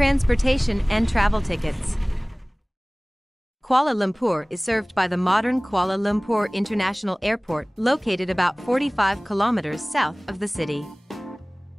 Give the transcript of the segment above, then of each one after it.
Transportation and travel tickets. Kuala Lumpur is served by the modern Kuala Lumpur International Airport, located about 45 kilometers south of the city.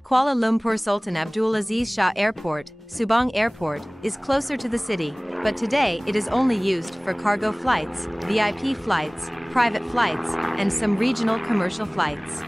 Kuala Lumpur Sultan Abdulaziz Shah Airport, Subang Airport, is closer to the city, but today it is only used for cargo flights, VIP flights, private flights, and some regional commercial flights.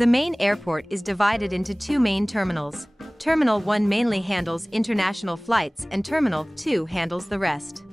The main airport is divided into two main terminals. Terminal 1 mainly handles international flights and Terminal 2 handles the rest.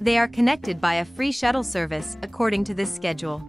They are connected by a free shuttle service according to this schedule.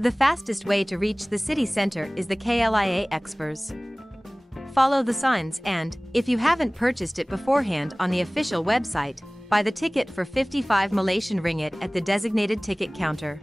The fastest way to reach the city center is the KLIA Ekspres. Follow the signs and, if you haven't purchased it beforehand on the official website, buy the ticket for 55 Malaysian ringgit at the designated ticket counter.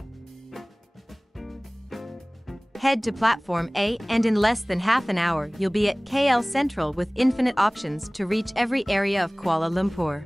Head to Platform A and in less than half an hour you'll be at KL Sentral with infinite options to reach every area of Kuala Lumpur.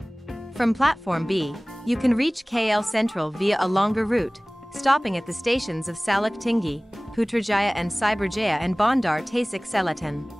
From Platform B, you can reach KL Sentral via a longer route, stopping at the stations of Salak Tinggi, Putrajaya and Cyberjaya and Bandar Tasik Selatan.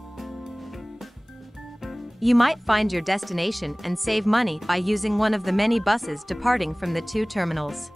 You might find your destination and save money by using one of the many buses departing from the two terminals.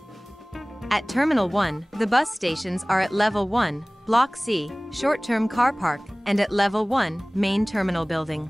At Terminal 1, the bus stations are at Level 1, Block C, short-term car park, and at Level 1, Main Terminal Building.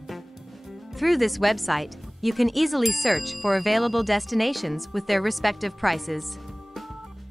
Through this website, you can easily search for available destinations with their respective prices.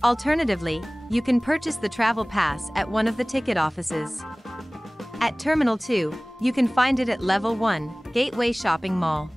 Alternatively, you can purchase the travel pass at one of the ticket offices. At Terminal 2, you can find it at Level 1, Gateway Shopping Mall.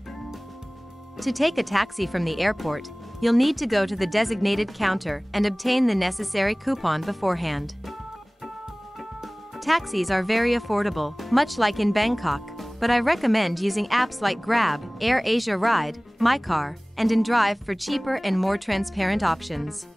To take a taxi from the airport, you'll need to go to the designated counter and obtain the necessary coupon beforehand. Taxis are very affordable, much like in Bangkok, but I recommend using apps like Grab, Air Asia Ride, MyCar, and InDrive for cheaper and more transparent options.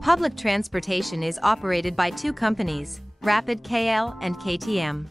Public transportation is operated by two companies, Rapid KL and KTM.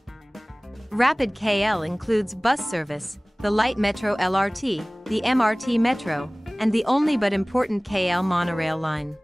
Rapid KL includes bus service, the light metro LRT, the MRT metro, and the only but important KL monorail line.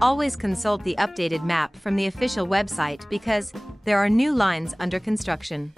Always consult the updated map from the official website because there are new lines under construction.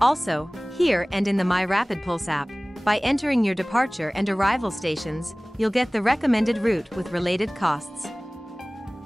Also, here and in the My Rapid Pulse app, by entering your departure and arrival stations, you'll get the recommended route with related costs.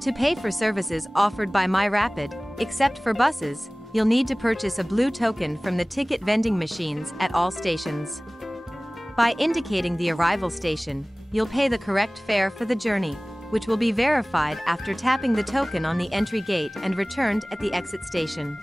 To pay for services offered by MyRapid, except for buses, you'll need to purchase a blue token from the ticket vending machines at all stations. By indicating the arrival station, you'll pay the correct fare for the journey, which will be verified after tapping the token on the entry gate and returned at the exit station.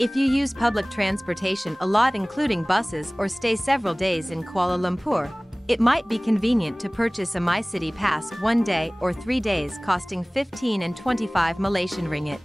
If you use public transportation a lot including buses or stay several days in Kuala Lumpur, it might be convenient to purchase a MyCity Pass one day or three days costing 15 and 25 Malaysian ringgit.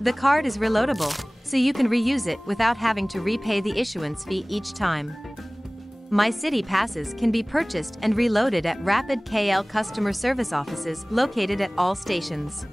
The card is reloadable, so you can reuse it without having to repay the issuance fee each time. MyCity Passes can be purchased and reloaded at Rapid KL customer service offices located at all stations.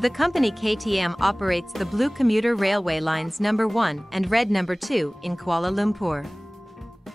The company KTM operates the Blue Commuter Railway Lines number 1 and Red number 2 in Kuala Lumpur.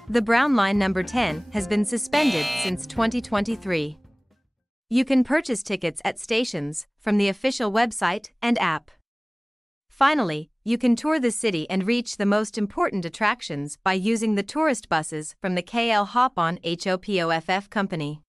The Brown Line number 10 has been suspended since 2023. You can purchase tickets at stations from the official website and app. Finally, you can tour the city and reach the most important attractions by using the tourist buses from the KL Hop On HOPOFF company.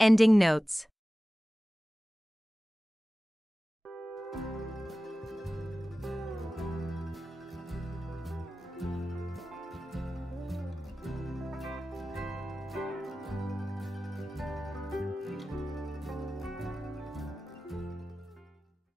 Ending notes